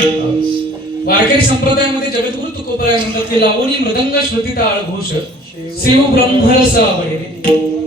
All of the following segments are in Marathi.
वारकरी संप्रदायामध्ये जगद्गुरु तुकोबराय म्हणतात की लावणी मृदंग श्रुती टाळ घोष शिव ब्रह्मरस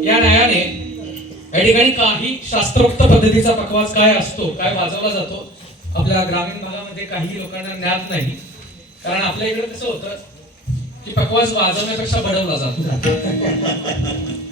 या न्यायाने या ठिकाणी काही शास्त्रोक्त पद्धतीचा पकवास काय असतो काय वाजवला जातो आपल्या ग्रामीण भागामध्ये काही लोकांना ज्ञात नाही. कारण आपल्या इकडे कसं होतं की पकवास वाजवण्यापेक्षा बडवला जातो.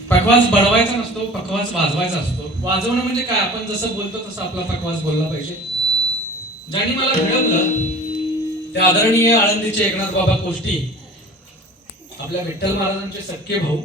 पकवास बडवायचा नसतो पकवास वाजवायचा असतो. वाजवणं म्हणजे काय? आपण जसं बोलतो तसं आपला पकवास बोलला पाहिजे. ज्यांनी मला घडवलं ते आदरणीय आळंदीचे एकनाथ बाबा कोष्टी आपल्या विठ्ठल महाराजांचे सख्खे भाऊ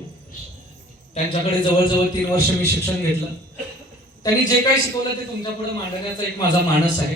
त्यांच्याकडे जवळजवळ तीन वर्ष मी शिक्षण घेतलं. त्यांनी जे काही शिकवलं ते तुमच्यापुढे मांडण्याचा एक माझा मानस आहे.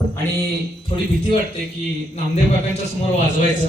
आणि थोडी भीती वाटते की नामदेव काकांच्या समोर वाजवायचं.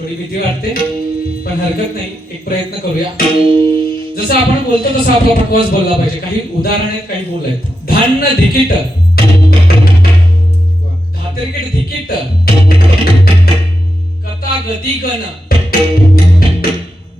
थोडी भीती वाटते पण हरकत नाही एक प्रयत्न करूया. जसं आपण बोलतो तसं आपला पकवास बोलला पाहिजे. काही उदाहरण आहेत काही बोल आहेत. धान्य धिकीट धातरिकेट धिकीट कथा गदी गण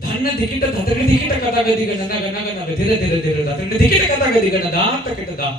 धान्य धिकीट धातरिकेट धिकीट कथा गदी गण ना गण गण धीरे धीरे धीरे धातरिकेट धिकीट कथा गदी गण दा तकेट दा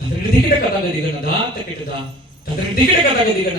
धातरिकेट धिकीट कथा गदी गण दा तकेट दा धातरिकेट धिकीट कथा गदी गण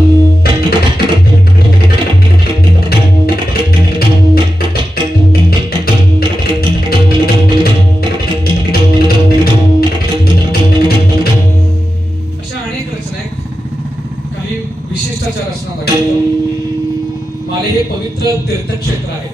दाखवतो माले हे पवित्र तीर्थक्षेत्र आहे.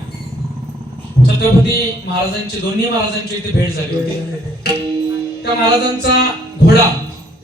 छत्रपती महाराजांची दोन्ही महाराजांची इथे भेट झाली होती. त्या महाराजांचा घोडा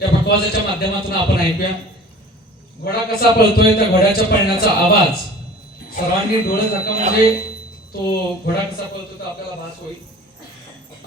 या पकवाजाच्या माध्यमातून आपण ऐकूया. घोडा कसा पळतोय? त्या घोड्याच्या पळण्याचा आवाज. सर्वांनी डोळे झाका म्हणजे तो घोडा कसा पळतो तो आपल्याला भास होईल.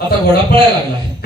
आता घोडा पळायला लागला आहे.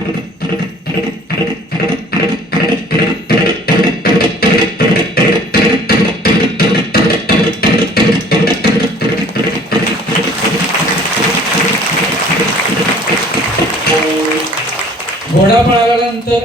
घोडा पळायला लागल्यानंतर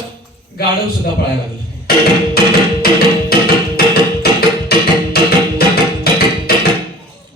गाढव सुद्धा पळायला लागलं.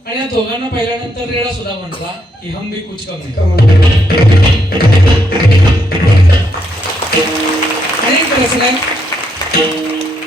आणि या दोघांना पाहिल्यानंतर रेडा सुद्धा म्हटला की हम भी कुछ कमी अनेक रचना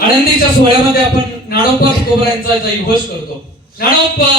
आनंदीच्या सोहळ्यामध्ये आपण नाणोपा कोबऱ्यांचा यांचा करतो. नाणोपा